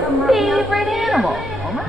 my favorite animal.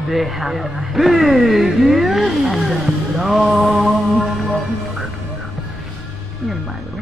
They have big ears and a long trunk. You're my little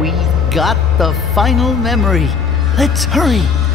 We got the final memory. Let's hurry.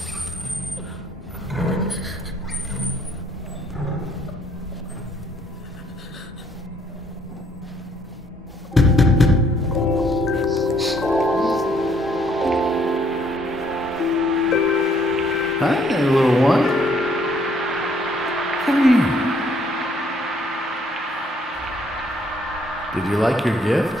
Like your gift?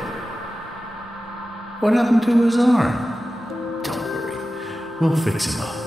What happened to his arm? Don't worry, we'll fix him up.